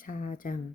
4장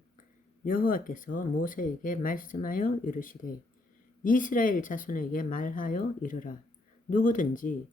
여호와께서 모세에게 말씀하여 이르시되 이스라엘 자손에게 말하여 이르라. 누구든지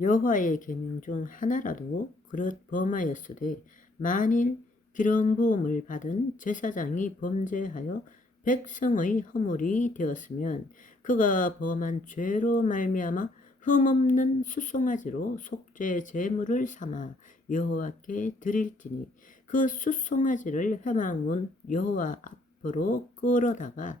여호와의 계명 중 하나라도 그릇 범하였으되 만일 기름 부음을 받은 제사장이 범죄하여 백성의 허물이 되었으면 그가 범한 죄로 말미암아 흠없는 수송아지로 속죄 제물을 삼아 여호와께 드릴지니 그 수송아지를 회망문 여호와 앞으로 끌어다가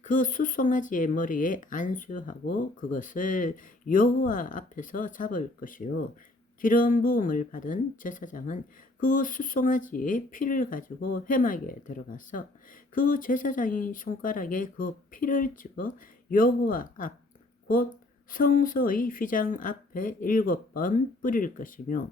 그 수송아지의 머리에 안수하고 그것을 여호와 앞에서 잡을 것이요. 기름 부음을 받은 제사장은 그 수송아지의 피를 가지고 회막에 들어가서 그 제사장이 손가락에 그 피를 찍어 여호와 앞 곧 성소의 휘장 앞에 일곱 번 뿌릴 것이며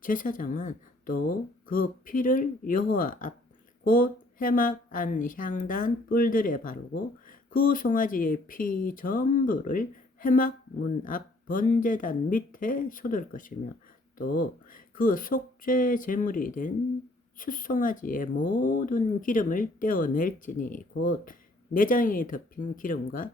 제사장은 또 그 피를 여호와 앞곧 회막 안 향단 뿔들에 바르고 그 송아지의 피 전부를 회막 문 앞 번제단 밑에 쏟을 것이며 또 그 속죄 제물이 된 숫송아지의 모든 기름을 떼어낼지니 곧 내장에 덮인 기름과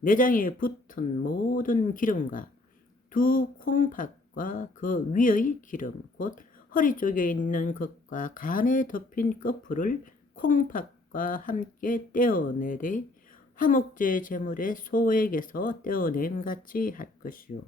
내장에 붙은 모든 기름과 두 콩팥과 그 위의 기름 곧 허리 쪽에 있는 것과 간에 덮인 끝풀을 콩팥과 함께 떼어내되 화목제 제물의 소에게서 떼어냄 같이 할 것이요.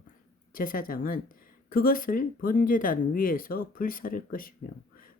제사장은 그것을 번제단 위에서 불사를 것이며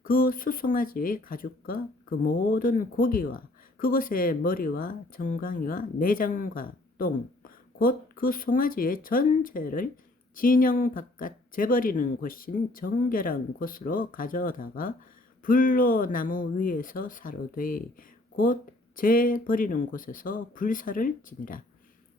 그 수송아지의 가죽과 그 모든 고기와 그것의 머리와 정강이와 내장과 똥, 곧 그 송아지의 전체를 진영 바깥 재버리는 곳인 정결한 곳으로 가져다가 불로 나무 위에서 사로되 곧 재버리는 곳에서 불사를 지니라.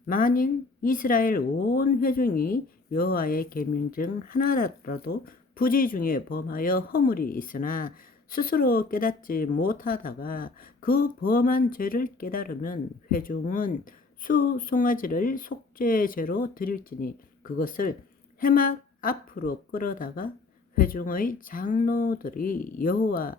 만일 이스라엘 온 회중이 여호와의 계명 중 하나라도 부지 중에 범하여 허물이 있으나 스스로 깨닫지 못하다가 그 범한 죄를 깨달으면 회중은 수 송아지를 속죄죄로 드릴지니 그것을 해막 앞으로 끌어다가 회중의 장로들이 여호와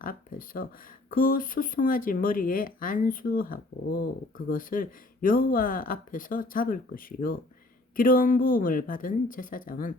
앞에서 그 수송아지 머리에 안수하고 그것을 여호와 앞에서 잡을 것이요. 기름 부음을 받은 제사장은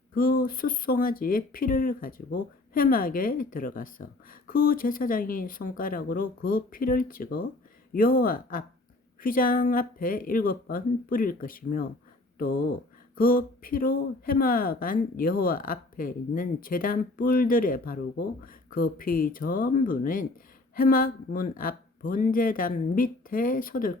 그 수송아지의 피를 가지고 회막에 들어가서 그 제사장이 손가락으로 그 피를 찍어 여호와 앞 휘장 앞에 일곱 번 뿌릴 것이며 또 그 피로 해마간 여호와 앞에 있는 제단 뿔들에 바르고 그 피 전부는 해막 문 앞 본제단 밑에 쏟을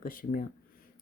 것이며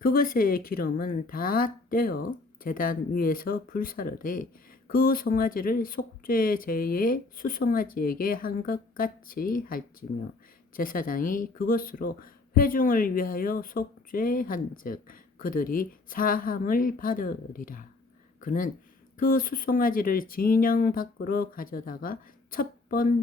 그것의 기름은 다 떼어 제단 위에서 불사르되 그 송아지를 속죄제의 수송아지에게 한 것 같이 할지며 제사장이 그것으로 회중을 위하여 속죄한즉 그들이 사함을 받으리라. 그는 그 수송아지를 진영 밖으로 가져다가 첫 번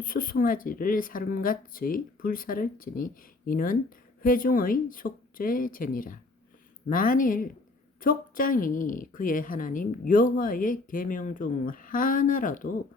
수송아지를 사름같이 불사를 지니 이는 회중의 속죄제니라. 만일 족장이 그의 하나님 여호와의 계명 중 하나라도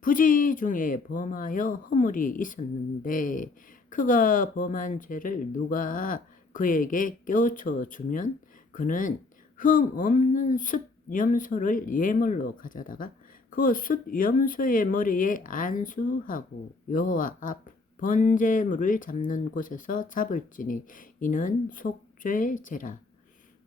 부지 중에 범하여 허물이 있었는데 그가 범한 죄를 누가 그에게 깨우쳐 주면 그는 흠 없는 숫 염소를 예물로 가져다가 그 숫 염소의 머리에 안수하고 여호와 앞 번제물을 잡는 곳에서 잡을지니 이는 속죄제라.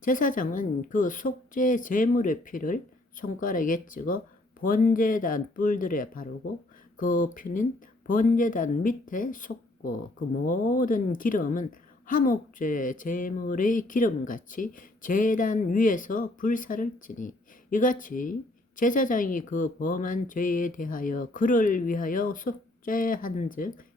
제사장은 그 속죄 제물의 피를 손가락에 찍어 번제단 뿔들에 바르고 그 피는 번제단 밑에 쏟고 그 모든 기름은 화목죄 제물의 기름같이 제단 위에서 불사를 지니 이같이 제사장이 그 범한 죄에 대하여 그를 위하여 속죄한즉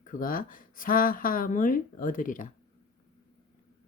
그가 사함을 얻으리라.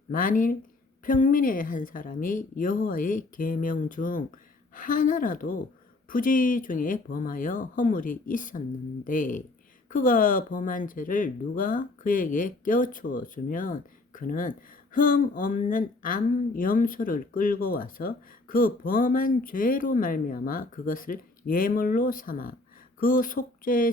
만일 평민의 한 사람이 여호와의 계명 중 하나라도 부지 중에 범하여 허물이 있었는데 그가 범한 죄를 누가 그에게 깨우쳐 주면 그는 흠 없는 암 염소를 끌고 와서 그 범한 죄로 말미암아 그것을 예물로 삼아 그 속죄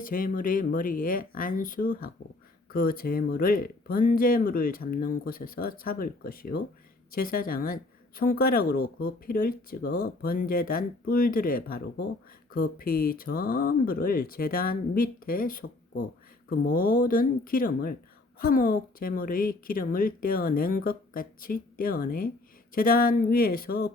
제물의 머리에 안수하고 그 제물을 번제물을 잡는 곳에서 잡을 것이요. 제사장은 손가락으로 그 피를 찍어 번제단 뿔들에 바르고 그 피 전부를 제단 밑에 쏟고 그 모든 기름을 화목 제물의 기름을 떼어낸 것 같이 떼어내 제단 위에서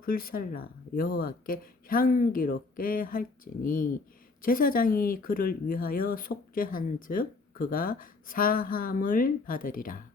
불살라 여호와께 향기롭게 할지니 제사장이 그를 위하여 속죄한즉 그가 사함을 받으리라.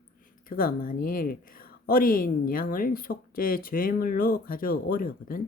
그가 만일 어린 양을 속죄 죄물로 가져오려거든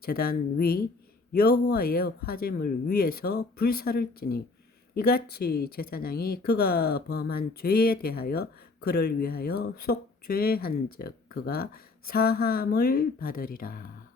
제단 위 여호와의 화제물 위에서 불사를 찌니 이같이 제사장이 그가 범한 죄에 대하여 그를 위하여 속죄한즉 그가 사함을 받으리라.